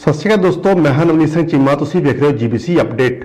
ਸਤਿ ਸ਼੍ਰੀ ਅਕਾਲ ਦੋਸਤੋ, ਮੈਂ ਹਾਂ ਨਵਨੀਤ ਸਿੰਘ ਚੀਮਾ, ਤੁਸੀਂ ਵੇਖ ਰਹੇ ਹੋ ਜੀਬੀਸੀ ਅਪਡੇਟ।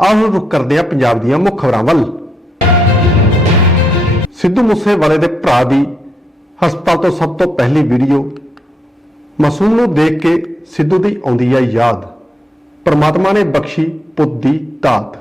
ਆਓ ਹੁਣ ਰੁਕ ਕਰਦੇ ਹਾਂ ਪੰਜਾਬ ਦੀਆਂ ਮੁੱਖ ਖਬਰਾਂ ਵੱਲ। ਸਿੱਧੂ ਮੂਸੇਵਾਲੇ ਦੇ ਭਰਾ ਦੀ ਹਸਪਤਾਲ ਤੋਂ ਸਭ ਤੋਂ ਪਹਿਲੀ ਵੀਡੀਓ। ਮਾਸੂਮ ਨੂੰ ਦੇਖ ਕੇ ਸਿੱਧੂ ਦੀ ਆਉਂਦੀ ਹੈ ਯਾਦ। ਪਰਮਾਤਮਾ ਨੇ ਬਖਸ਼ੀ ਪੁੱਤ ਦੀ ਦਾਤ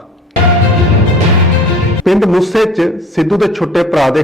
ਪਿੰਡ ਮੂਸੇ 'ਚ ਸਿੱਧੂ ਦੇ ਛੋਟੇ ਭਰਾ ਦੇ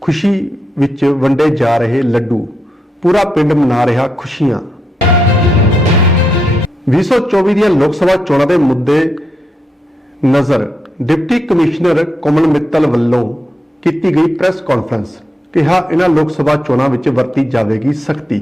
ਖੁਸ਼ੀ ਵਿੱਚ ਵੰਡੇ ਜਾ ਰਹੇ ਲੱਡੂ। ਪੂਰਾ ਪਿੰਡ ਮਨਾ ਰਿਹਾ ਖੁਸ਼ੀਆਂ। 2024 ਦੀਆਂ ਲੋਕ ਸਭਾ ਚੋਣਾਂ ਦੇ ਮੁੱਦੇ ਨਜ਼ਰ ਡਿਪਟੀ ਕਮਿਸ਼ਨਰ ਕੋਮਲ ਮਿੱਤਲ ਵੱਲੋਂ ਕੀਤੀ ਗਈ ਪ੍ਰੈਸ ਕਾਨਫਰੰਸ। ਕਿਹਾ ਇਹਨਾਂ ਲੋਕ ਸਭਾ ਚੋਣਾਂ ਵਿੱਚ ਵਰਤੀ ਜਾਵੇਗੀ ਸਖਤੀ।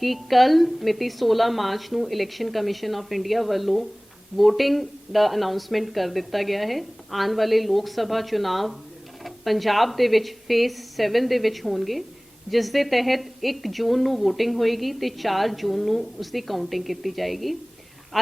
ਕਿ ਕੱਲ ਮਿਤੀ 16 ਮਾਰਚ ਨੂੰ ਇਲੈਕਸ਼ਨ ਕਮਿਸ਼ਨ ਆਫ ਇੰਡੀਆ ਵੱਲੋਂ VOTING ਦਾ ਅਨਾਉਂਸਮੈਂਟ ਕਰ ਦਿੱਤਾ ਗਿਆ ਹੈ। ਆਉਣ ਵਾਲੇ ਲੋਕ ਸਭਾ ਚੁਣਾਵ ਪੰਜਾਬ ਦੇ ਵਿੱਚ ਫੇਸ 7 ਦੇ ਵਿੱਚ ਹੋਣਗੇ। ਜਿਸ ਦੇ ਤਹਿਤ 1 ਜੂਨ ਨੂੰ VOTING ਹੋਏਗੀ ਤੇ 4 ਜੂਨ ਨੂੰ ਉਸ ਦੀ ਕਾਊਂਟਿੰਗ ਕੀਤੀ ਜਾਏਗੀ।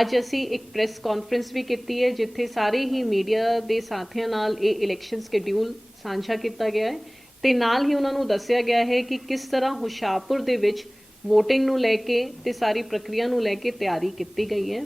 ਅੱਜ ਅਸੀਂ ਇੱਕ ਪ੍ਰੈਸ ਕਾਨਫਰੰਸ ਵੀ ਕੀਤੀ ਹੈ, ਜਿੱਥੇ ਸਾਰੇ ਹੀ ਮੀਡੀਆ ਦੇ ਸਾਥੀਆਂ ਨਾਲ ਇਹ ਇਲੈਕਸ਼ਨ ਸ਼ਡਿਊਲ ਸਾਂਝਾ ਕੀਤਾ ਗਿਆ ਹੈ ਤੇ ਨਾਲ ਹੀ ਉਹਨਾਂ ਨੂੰ ਦੱਸਿਆ ਗਿਆ ਹੈ ਕਿ ਕਿਸ ਤਰ੍ਹਾਂ ਹੁਸ਼ਿਆਰਪੁਰ ਦੇ ਵਿੱਚ VOTING ਨੂੰ ਲੈ ਕੇ ਤੇ ਸਾਰੀ ਪ੍ਰਕਿਰਿਆ ਨੂੰ ਲੈ ਕੇ ਤਿਆਰੀ ਕੀਤੀ ਗਈ ਹੈ।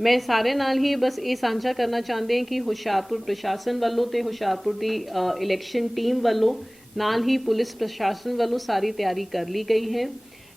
ਮੈਂ ਸਾਰੇ ਨਾਲ ਹੀ ਬਸ ਇਹ ਸਾਂਝਾ ਕਰਨਾ ਚਾਹੁੰਦੇ ਹਾਂ ਕਿ ਹੁਸ਼ਿਆਰਪੁਰ ਪ੍ਰਸ਼ਾਸਨ ਵੱਲੋਂ ਤੇ ਹੁਸ਼ਿਆਰਪੁਰ ਦੀ ਇਲੈਕਸ਼ਨ ਟੀਮ ਵੱਲੋਂ ਨਾਲ ਹੀ ਪੁਲਿਸ ਪ੍ਰਸ਼ਾਸਨ ਵੱਲੋਂ ਸਾਰੀ ਤਿਆਰੀ ਕਰ ਲਈ ਗਈ ਹੈ।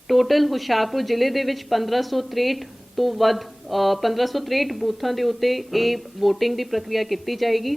ਟੋਟਲ ਹੁਸ਼ਿਆਰਪੁਰ ਜ਼ਿਲ੍ਹੇ ਦੇ ਵਿੱਚ 1563 ਤੋਂ ਵੱਧ ਅ, 1563 ਬੂਥਾਂ ਦੇ ਉੱਤੇ ਇਹ VOTING ਦੀ ਪ੍ਰਕਿਰਿਆ ਕੀਤੀ ਜਾਏਗੀ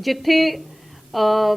ਜਿੱਥੇ ਅ,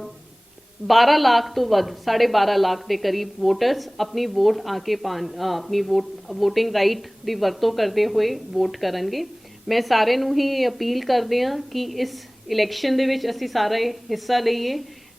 12 ਲੱਖ ਤੋਂ ਵੱਧ 12.5 ਲੱਖ ਦੇ ਕਰੀਬ ਵੋਟਰਸ ਆਪਣੀ ਵੋਟ ਆ ਕੇ ਪਾਣ ਆਪਣੀ ਵੋਟ VOTING ਰਾਈਟ ਦੀ ਵਰਤੋਂ ਕਰਦੇ ਹੋਏ ਵੋਟ ਕਰਨਗੇ। ਮੈਂ ਸਾਰੇ ਨੂੰ ਹੀ ਇਹ ਅਪੀਲ ਕਰਦੇ ਹਾਂ ਕਿ ਇਸ ਇਲੈਕਸ਼ਨ ਦੇ ਵਿੱਚ ਅਸੀਂ ਸਾਰੇ ਹਿੱਸਾ ਲਈਏ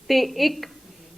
ਤੇ ਇੱਕ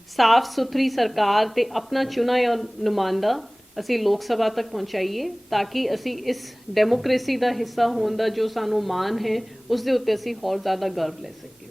ਸਾਫ਼ ਸੁਥਰੀ ਸਰਕਾਰ ਤੇ ਆਪਣਾ ਚੁਣਾ ਹੋਇਆ ਨੁਮਾਇੰਦਾ ਅਸੀਂ ਲੋਕ ਸਭਾ ਤੱਕ ਪਹੁੰਚਾਈਏ ਤਾਂ ਕਿ ਅਸੀਂ ਇਸ ਡੈਮੋਕ੍ਰੇਸੀ ਦਾ ਹਿੱਸਾ ਹੋਣ ਦਾ ਜੋ ਸਾਨੂੰ ਮਾਣ ਹੈ, ਉਸ ਦੇ ਉੱਤੇ ਅਸੀਂ ਹੋਰ ਜ਼ਿਆਦਾ ਗਰਵ ਲੈ ਸਕੀਏ।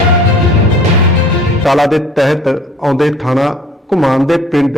ਤਾਲਾ ਦੇ ਤਹਿਤ ਆਉਂਦੇ ਥਾਣਾ ਘੁਮਾਨ ਦੇ ਪਿੰਡ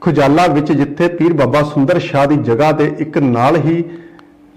ਖੁਜਾਲਾ ਵਿੱਚ ਜਿੱਥੇ ਪੀਰ ਬਾਬਾ ਸੁੰਦਰ ਸ਼ਾਹ ਦੀ ਜਗ੍ਹਾ ਦੇ ਇੱਕ ਨਾਲ ਹੀ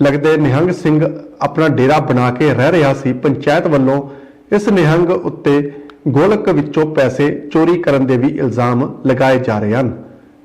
ਲੱਗਦੇ ਨਿਹੰਗ ਸਿੰਘ ਆਪਣਾ ਡੇਰਾ ਬਣਾ ਕੇ ਰਹਿ ਰਿਹਾ ਸੀ, ਪੰਚਾਇਤ ਵੱਲੋਂ ਇਸ ਨਿਹੰਗ ਉੱਤੇ ਗੋਲਕ ਵਿੱਚੋਂ ਪੈਸੇ ਚੋਰੀ ਕਰਨ ਦੇ ਵੀ ਇਲਜ਼ਾਮ ਲਗਾਏ ਜਾ ਰਹੇ ਹਨ।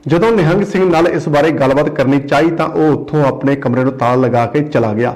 ਜਦੋਂ ਨਿਹੰਗ ਸਿੰਘ ਨਾਲ ਇਸ ਬਾਰੇ ਗੱਲਬਾਤ ਕਰਨੀ ਚਾਹੀ ਤਾਂ ਉਹ ਉੱਥੋਂ ਆਪਣੇ ਕਮਰੇ ਨੂੰ ਤਾਲਾ ਲਗਾ ਕੇ ਚਲਾ ਗਿਆ।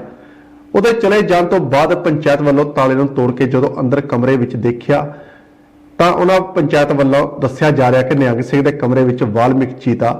ਉਹਦੇ ਚਲੇ ਜਾਣ ਤੋਂ ਬਾਅਦ ਪੰਚਾਇਤ ਵੱਲੋਂ ਤਾਲੇ ਨੂੰ ਤੋੜ ਕੇ ਜਦੋਂ ਅੰਦਰ ਕਮਰੇ ਵਿੱਚ ਦੇਖਿਆ ਤਾਂ ਉਹਨਾਂ ਪੰਚਾਇਤ ਵੱਲੋਂ ਦੱਸਿਆ ਜਾ ਰਿਹਾ ਕਿ ਨਿਹੰਗ ਸਿੰਘ ਦੇ ਕਮਰੇ ਵਿੱਚ ਵਾਲਮੀਕ ਜੀ ਦਾ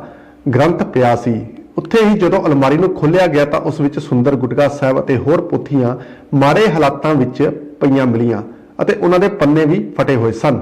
ਗ੍ਰੰਥ ਪਿਆ ਸੀ। ਉੱਥੇ ਹੀ ਜਦੋਂ ਅਲਮਾਰੀ ਨੂੰ ਖੋਲ੍ਹਿਆ ਗਿਆ ਤਾਂ ਉਸ ਵਿੱਚ ਸੁੰਦਰ ਗੁਟਕਾ ਸਾਹਿਬ ਅਤੇ ਹੋਰ ਪੁੱਥੀਆਂ ਮਾੜੇ ਹਾਲਾਤਾਂ ਵਿੱਚ ਪਈਆਂ ਮਿਲੀਆਂ। ਅਤੇ ਉਹਨਾਂ ਦੇ ਪੰਨੇ ਵੀ ਫਟੇ ਹੋਏ ਸਨ।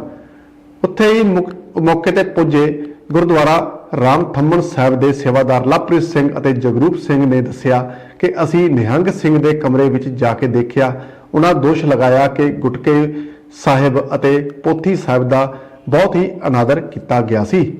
ਉੱਥੇ ਹੀ ਮੁਕ- ਮੌਕੇ ਤੇ ਪੁੱਜੇ ਗੁਰਦੁਆਰਾ ਰਾਮ ਥੰਮਣ ਸਾਹਿਬ ਦੇ ਸੇਵਾਦਾਰ ਲਵਪ੍ਰੀਤ ਸਿੰਘ ਅਤੇ ਜਗਰੂਪ ਸਿੰਘ ਨੇ ਦੱਸਿਆ ਕਿ ਅਸੀਂ ਨਿਹੰਗ ਸਿੰਘ ਦੇ ਕਮਰੇ ਵਿੱਚ ਜਾ ਕੇ ਦੇਖਿਆ। ਉਹਨਾਂ ਦੋਸ਼ ਲਗਾਇਆ ਕਿ ਗੁਟਕੇ ਸਾਹਿਬ ਅਤੇ ਪੋਥੀ ਸਾਹਿਬ ਦਾ ਬਹੁਤ ਹੀ ਅਨਾਦਰ ਕੀਤਾ ਗਿਆ ਸੀ।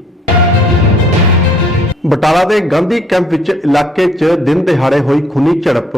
ਬਟਾਲਾ ਦੇ ਗਾਂਧੀ ਕੈਂਪ ਵਿੱਚ ਇਲਾਕੇ 'ਚ ਦਿਨ ਦਿਹਾੜੇ ਹੋਈ ਖੂਨੀ ਝੜਪ।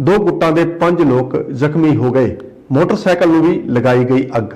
ਦੋ ਗੁੱਟਾਂ ਦੇ ਪੰਜ ਲੋਕ ਜ਼ਖਮੀ ਹੋ ਗਏ। ਮੋਟਰਸਾਈਕਲ ਨੂੰ ਵੀ ਲਗਾਈ ਗਈ ਅੱਗ।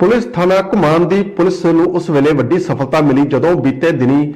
ਪੁਲਿਸ ਥਾਣਾ ਘੁਮਾਨ ਦੀ ਪੁਲਿਸ ਨੂੰ ਉਸ ਵੇਲੇ ਵੱਡੀ ਸਫਲਤਾ ਮਿਲੀ ਜਦੋਂ ਬੀਤੇ ਦਿਨੀ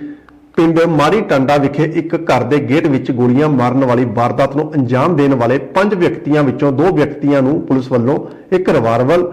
ਪਿੰਡ ਮਾਰੀ ਟਾਂਡਾ ਵਿਖੇ ਇੱਕ ਘਰ ਦੇ ਗੇਟ ਵਿੱਚ ਗੋਲੀਆਂ ਮਾਰਨ ਵਾਲੀ ਵਾਰਦਾਤ ਨੂੰ ਅੰਜਾਮ ਦੇਣ ਵਾਲੇ ਪੰਜ ਵਿਅਕਤੀਆਂ ਵਿੱਚੋਂ ਦੋ ਵਿਅਕਤੀਆਂ ਨੂੰ ਪੁਲਿਸ ਵੱਲੋਂ ਇੱਕ ਰਿਵਾਲਵਰ,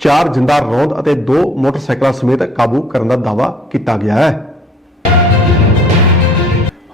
ਚਾਰ ਜਿੰਦਾ ਰੌਂਦ ਅਤੇ ਦੋ ਮੋਟਰਸਾਈਕਲਾਂ ਸਮੇਤ ਕਾਬੂ ਕਰਨ ਦਾ ਦਾਅਵਾ ਕੀਤਾ ਗਿਆ ਹੈ।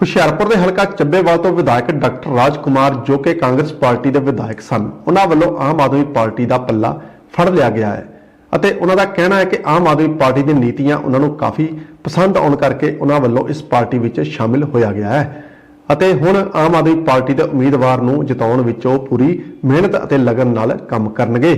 ਹੁਸ਼ਿਆਰਪੁਰ ਦੇ ਹਲਕਾ ਚੱਬੇਵਾਲ ਤੋਂ ਵਿਧਾਇਕ ਡਾਕਟਰ ਰਾਜ ਕੁਮਾਰ ਜੋ ਕਿ ਕਾਂਗਰਸ ਪਾਰਟੀ ਦੇ ਵਿਧਾਇਕ ਸਨ, ਉਹਨਾਂ ਵੱਲੋਂ ਆਮ ਆਦਮੀ ਪਾਰਟੀ ਦਾ ਪੱਲਾ ਫੜ ਲਿਆ ਗਿਆ ਹੈ ਅਤੇ ਉਹਨਾਂ ਦਾ ਕਹਿਣਾ ਹੈ ਕਿ ਆਮ ਆਦਮੀ ਪਾਰਟੀ ਦੀਆਂ ਨੀਤੀਆਂ ਉਹਨਾਂ ਨੂੰ ਕਾਫੀ ਪਸੰਦ ਆਉਣ ਕਰਕੇ ਉਹਨਾਂ ਵੱਲੋਂ ਇਸ ਪਾਰਟੀ ਵਿੱਚ ਸ਼ਾਮਿਲ ਹੋਇਆ ਗਿਆ ਹੈ ਅਤੇ ਹੁਣ ਆਮ ਆਦਮੀ ਪਾਰਟੀ ਦੇ ਉਮੀਦਵਾਰ ਨੂੰ ਜਿਤਾਉਣ ਵਿੱਚ ਉਹ ਪੂਰੀ ਮਿਹਨਤ ਅਤੇ ਲਗਨ ਨਾਲ ਕੰਮ ਕਰਨਗੇ।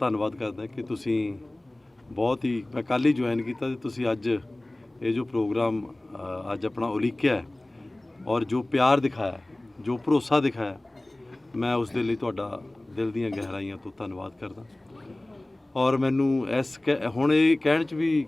ਧੰਨਵਾਦ ਕਰਦਾ ਕਿ ਤੁਸੀਂ ਬਹੁਤ ਹੀ ਮੈਂ ਕੱਲ੍ਹ ਹੀ ਜੁਆਇਨ ਕੀਤਾ ਤੇ ਤੁਸੀਂ ਅੱਜ ਇਹ ਜੋ ਪ੍ਰੋਗਰਾਮ ਅ, ਅੱਜ ਆਪਣਾ ਉਲੀਕਿਆ ਔਰ ਜੋ ਪਿਆਰ ਦਿਖਾਇਆ ਜੋ ਭਰੋਸਾ ਦਿਖਾਇਆ ਮੈਂ ਉਸ ਦੇ ਲਈ ਤੁਹਾਡਾ ਦਿਲ ਦੀਆਂ ਗਹਿਰਾਈਆਂ ਤੋਂ ਧੰਨਵਾਦ ਕਰਦਾ। ਔਰ ਮੈਨੂੰ ਇਸ ਕਹਿ- ਹੁਣ ਇਹ ਕਹਿਣ ਚ ਵੀ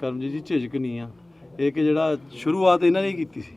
ਕਰਮਜੀਤ ਜੀ ਝਿਜਕ ਨਹੀਂ ਆ। ਇਹ ਕਿ ਜਿਹੜਾ ਸ਼ੁਰੂਆਤ ਇਹਨਾਂ ਨੇ ਕੀਤੀ ਸੀ।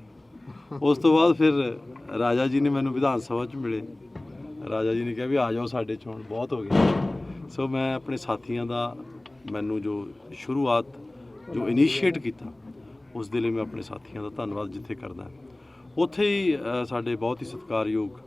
ਉਸ ਤੋਂ ਬਾਅਦ ਫਿਰ ਰਾਜਾ ਜੀ ਨੇ ਮੈਨੂੰ ਵਿਧਾਨ ਸਭਾ ਚ ਮਿਲੇ। ਰਾਜਾ ਜੀ ਨੇ ਕਿਹਾ ਵੀ ਆ ਜਾਓ ਸਾਡੇ ਚ ਹੁਣ ਬਹੁਤ ਹੋ ਗਿਆ। ਸੋ ਮੈਂ ਆਪਣੇ ਸਾਥੀਆਂ ਦਾ ਮੈਨੂੰ ਜੋ ਸ਼ੁਰੂਆਤ ਜੋ ਇਨੀਸ਼ੀਏਟ ਕੀਤਾ, ਉਸ ਦੇ ਲਈ ਮੈਂ ਆਪਣੇ ਸਾਥੀਆਂ ਦਾ ਧੰਨਵਾਦ ਜਿੱਥੇ ਕਰਦਾ। ਉੱਥੇ ਹੀ ਸਾਡੇ ਬਹੁਤ ਹੀ ਸਤਿਕਾਰਯੋਗ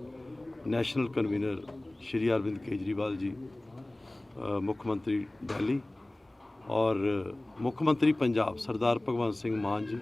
ਨੈਸ਼ਨਲ ਕਨਵੀਨਰ ਸ਼੍ਰੀ ਅਰਵਿੰਦ ਕੇਜਰੀਵਾਲ ਜੀ ਮੁੱਖ ਮੰਤਰੀ ਦਿੱਲੀ ਔਰ ਮੁੱਖ ਮੰਤਰੀ ਪੰਜਾਬ ਸਰਦਾਰ ਭਗਵੰਤ ਸਿੰਘ ਮਾਨ ਜੀ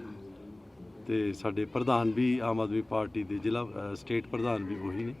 ਤੇ ਸਾਡੇ ਪ੍ਰਧਾਨ ਵੀ ਆਮ ਆਦਮੀ ਪਾਰਟੀ ਦੇ ਜ਼ਿਲ੍ਹਾ ਸਟੇਟ ਪ੍ਰਧਾਨ ਵੀ ਉਹੀ ਨੇ।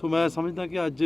ਸੋ ਮੈਂ ਸਮਝਦਾ ਕਿ ਅੱਜ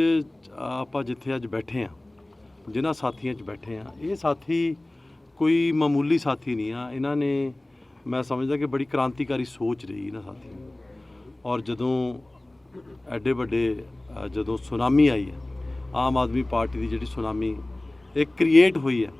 ਆਪਾਂ ਜਿੱਥੇ ਅੱਜ ਬੈਠੇ ਆ ਜਿਨ੍ਹਾਂ ਸਾਥੀਆਂ 'ਚ ਬੈਠੇ ਆ ਇਹ ਸਾਥੀ ਕੋਈ ਮਾਮੂਲੀ ਸਾਥੀ ਨਹੀਂ ਆ। ਇਹਨਾਂ ਨੇ, ਮੈਂ ਸਮਝਦਾ ਕਿ ਬੜੀ ਕ੍ਰਾਂਤੀਕਾਰੀ ਸੋਚ ਰਹੀ ਇਹਨਾਂ ਸਾਥੀਆਂ ਦੀ। ਔਰ ਜਦੋਂ ਐਡੇ ਵੱਡੇ ਜਦੋਂ ਸੁਨਾਮੀ ਆਈ ਹੈ, ਆਮ ਆਦਮੀ ਪਾਰਟੀ ਦੀ ਜਿਹੜੀ ਸੁਨਾਮੀ, ਇਹ ਕ੍ਰੀਏਟ ਹੋਈ ਹੈ।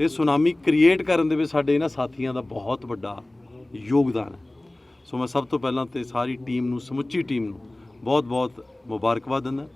ਇਹ ਸੁਨਾਮੀ ਕ੍ਰੀਏਟ ਕਰਨ ਦੇ ਵਿੱਚ ਸਾਡੇ ਇਹਨਾਂ ਸਾਥੀਆਂ ਦਾ ਬਹੁਤ ਵੱਡਾ ਯੋਗਦਾਨ ਹੈ। ਸੋ ਮੈਂ ਸਭ ਤੋਂ ਪਹਿਲਾਂ ਤੇ ਸਾਰੀ ਟੀਮ ਨੂੰ, ਸਮੁੱਚੀ ਟੀਮ ਨੂੰ ਬਹੁਤ-ਬਹੁਤ ਮੁਬਾਰਕਬਾਦ ਦਿੰਦਾ।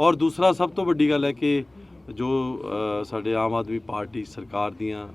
ਔਰ ਦੂਸਰਾ ਸਭ ਤੋਂ ਵੱਡੀ ਗੱਲ ਹੈ ਕਿ ਜੋ ਸਾਡੇ ਆਮ ਆਦਮੀ ਪਾਰਟੀ ਸਰਕਾਰ ਦੀਆਂ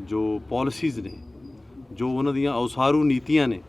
ਜੋ ਪਾਲਿਸੀਜ਼ ਨੇ ਜੋ ਉਹਨਾਂ ਦੀਆਂ ਔਸਾਰੂ ਨੀਤੀਆਂ ਨੇ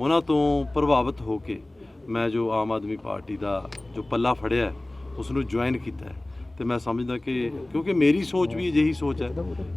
ਉਹਨਾਂ ਤੋਂ ਪ੍ਰਭਾਵਿਤ ਹੋ ਕੇ ਮੈਂ ਜੋ ਆਮ ਆਦਮੀ ਪਾਰਟੀ ਦਾ ਜੋ ਪੱਲਾ ਫੜਿਆ ਹੈ, ਉਸ ਨੂੰ ਜੁਆਇਨ ਕੀਤਾ ਹੈ। ਤੇ ਮੈਂ ਸਮਝਦਾ ਕਿ ਕਿਉਂਕਿ ਮੇਰੀ ਸੋਚ ਵੀ ਅਜਿਹੀ ਸੋਚ ਹੈ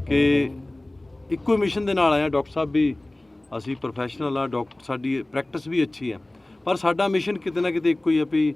ਕਿ ਇੱਕੋ ਹੀ ਮਿਸ਼ਨ ਦੇ ਨਾਲ ਆਇਆ ਡਾਕਟਰ ਸਾਹਿਬ ਵੀ ਅਸੀਂ ਪ੍ਰੋਫੈਸ਼ਨਲ ਆ ਡਾਕਟਰ ਸਾਡੀ ਪ੍ਰੈਕਟਿਸ ਵੀ ਅੱਛੀ ਹੈ। ਪਰ ਸਾਡਾ ਮਿਸ਼ਨ ਕਿਤੇ ਨਾ ਕਿਤੇ ਇੱਕੋ ਹੀ ਆ ਵੀ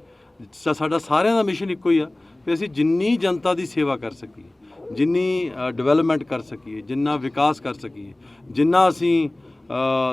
ਸਾਡਾ ਸਾਰਿਆਂ ਦਾ ਮਿਸ਼ਨ ਇੱਕੋ ਹੀ ਆ ਕਿ ਅਸੀਂ ਜਿੰਨੀ ਜਨਤਾ ਦੀ ਸੇਵਾ ਕਰ ਸਕੀਏ। ਜਿੰਨੀ ਡਿਵੈਲਪਮੈਂਟ ਕਰ ਸਕੀਏ, ਜਿੰਨਾ ਵਿਕਾਸ ਕਰ ਸਕੀਏ, ਜਿੰਨਾ ਅਸੀਂ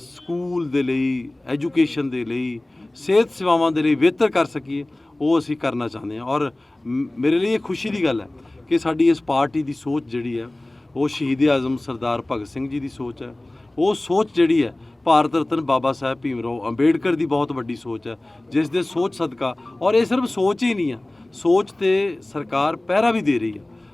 ਸਕੂਲ ਦੇ ਲਈ ਐਜੂਕੇਸ਼ਨ ਦੇ ਲਈ, ਸਿਹਤ ਸੇਵਾਵਾਂ ਦੇ ਲਈ ਬਿਹਤਰ ਕਰ ਸਕੀਏ, ਉਹ ਅਸੀਂ ਕਰਨਾ ਚਾਹੁੰਦੇ ਹਾਂ। ਔਰ ਮੇਰੇ ਲਈ ਇਹ ਖੁਸ਼ੀ ਦੀ ਗੱਲ ਹੈ ਕਿ ਸਾਡੀ ਇਸ ਪਾਰਟੀ ਦੀ ਸੋਚ ਜਿਹੜੀ ਹੈ, ਉਹ ਸ਼ਹੀਦ ਆਜ਼ਮ ਸਰਦਾਰ ਭਗਤ ਸਿੰਘ ਜੀ ਦੀ ਸੋਚ ਹੈ। ਉਹ ਸੋਚ ਜਿਹੜੀ ਹੈ, ਭਾਰਤ ਰਤਨ ਬਾਬਾ ਸਾਹਿਬ ਭੀਮਰਾਓ ਅੰਬੇਡਕਰ ਦੀ ਬਹੁਤ ਵੱਡੀ ਸੋਚ ਹੈ, ਜਿਸ ਦੇ ਸੋਚ ਸਦਕਾ, ਔਰ ਇਹ ਸਿਰਫ ਸੋਚ ਹੀ ਨਹੀਂ ਹੈ, ਸੋਚ ਤੇ ਸਰਕਾਰ ਪਹਿਰਾ ਵੀ ਦੇ ਰਹੀ ਹੈ।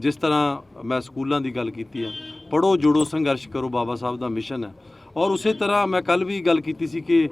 ਜਿਸ ਤਰ੍ਹਾਂ ਮੈਂ ਸਕੂਲਾਂ ਦੀ ਗੱਲ ਕੀਤੀ ਹੈ ਪੜੋ ਜੁੜੋ, ਸੰਘਰਸ਼ ਕਰੋ, ਬਾਬਾ ਸਾਹਿਬ ਦਾ ਮਿਸ਼ਨ ਹੈ। ਔਰ ਉਸੇ ਤਰ੍ਹਾਂ ਮੈਂ ਕੱਲ ਵੀ ਗੱਲ ਕੀਤੀ ਸੀ ਕਿ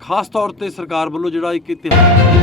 ਖਾਸ ਤੌਰ ਤੇ ਸਰਕਾਰ ਵੱਲੋਂ ਜਿਹੜਾ ਇੱਕ ਇਤਿਹਾਸ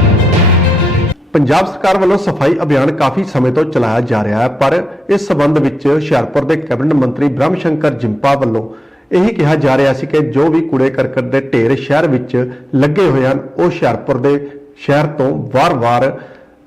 ਪੰਜਾਬ ਸਰਕਾਰ ਵੱਲੋਂ ਸਫ਼ਾਈ ਅਭਿਆਨ ਕਾਫੀ ਸਮੇਂ ਤੋਂ ਚਲਾਇਆ ਜਾ ਰਿਹਾ ਹੈ, ਪਰ ਇਸ ਸਬੰਧ ਵਿੱਚ ਹੁਸ਼ਿਆਰਪੁਰ ਦੇ ਕੈਬਨਿਟ ਮੰਤਰੀ ਬ੍ਰਹਮ ਸ਼ੰਕਰ ਜਿੰਪਾ ਵੱਲੋਂ ਇਹੀ ਕਿਹਾ ਜਾ ਰਿਹਾ ਸੀ ਕਿ ਜੋ ਵੀ ਕੂੜੇ ਕਰਕਟ ਦੇ ਢੇਰ ਸ਼ਹਿਰ ਵਿੱਚ ਲੱਗੇ ਹੋਏ ਹਨ, ਉਹ ਹੁਸ਼ਿਆਰਪੁਰ ਦੇ ਸ਼ਹਿਰ ਤੋਂ ਵਾਰ-ਵਾਰ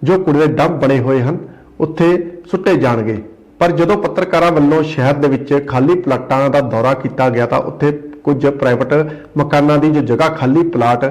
ਜੋ ਕੂੜੇ ਦੇ ਡੰਪ ਬਣੇ ਹੋਏ ਹਨ, ਉੱਥੇ ਸੁੱਟੇ ਜਾਣਗੇ। ਪਰ ਜਦੋਂ ਪੱਤਰਕਾਰਾਂ ਵੱਲੋਂ ਸ਼ਹਿਰ ਦੇ ਵਿੱਚ ਖਾਲੀ ਪਲਾਟਾਂ ਦਾ ਦੌਰਾ ਕੀਤਾ ਗਿਆ ਤਾਂ ਉੱਥੇ ਕੁਝ ਪ੍ਰਾਈਵੇਟ ਮਕਾਨਾਂ ਦੀ ਜੋ ਜਗ੍ਹਾ ਖਾਲੀ ਪਲਾਟ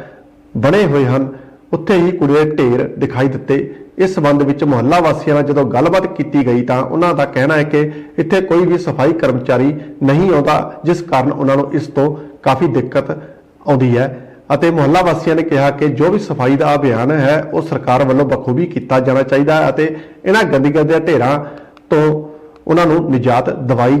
ਬਣੇ ਹੋਏ ਹਨ, ਉੱਥੇ ਹੀ ਕੂੜੇ ਦੇ ਢੇਰ ਦਿਖਾਈ ਦਿੱਤੇ। ਇਸ ਸੰਬੰਧ ਵਿੱਚ ਮੁਹੱਲਾ ਵਾਸੀਆਂ ਨਾਲ ਜਦੋਂ ਗੱਲਬਾਤ ਕੀਤੀ ਗਈ ਤਾਂ ਉਹਨਾਂ ਦਾ ਕਹਿਣਾ ਹੈ ਕਿ ਇੱਥੇ ਕੋਈ ਵੀ ਸਫ਼ਾਈ ਕਰਮਚਾਰੀ ਨਹੀਂ ਆਉਂਦਾ, ਜਿਸ ਕਾਰਨ ਉਹਨਾਂ ਨੂੰ ਇਸ ਤੋਂ ਕਾਫੀ ਦਿੱਕਤ ਆਉਂਦੀ ਹੈ। ਅਤੇ ਮੁਹੱਲਾ ਵਾਸੀਆਂ ਨੇ ਕਿਹਾ ਕਿ ਜੋ ਵੀ ਸਫ਼ਾਈ ਦਾ ਅਭਿਆਨ ਹੈ, ਉਹ ਸਰਕਾਰ ਵੱਲੋਂ ਬਖੂਬੀ ਕੀਤਾ ਜਾਣਾ ਚਾਹੀਦਾ ਹੈ ਅਤੇ ਇਹਨਾਂ ਗੰਦਗੀ ਦੇ ਢੇਰਾਂ ਤੋਂ ਉਹਨਾਂ ਨੂੰ ਨਿਜਾਤ ਦਵਾਈ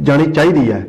ਜਾਣੀ ਚਾਹੀਦੀ ਹੈ।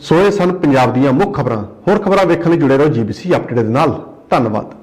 ਸੋ ਸਨ ਪੰਜਾਬ ਦੀਆਂ ਮੁੱਖ ਖਬਰਾਂ। ਹੋਰ ਖਬਰਾਂ ਵੇਖਣ ਲਈ ਜੁੜੇ ਰਹੋ ਜੀਬੀਸੀ ਅਪਡੇਟ ਦੇ ਨਾਲ। ਧੰਨਵਾਦ।